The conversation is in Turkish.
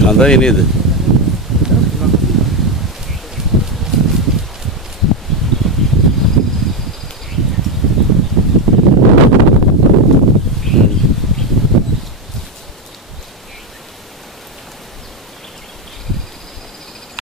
Şu anda yeniydi.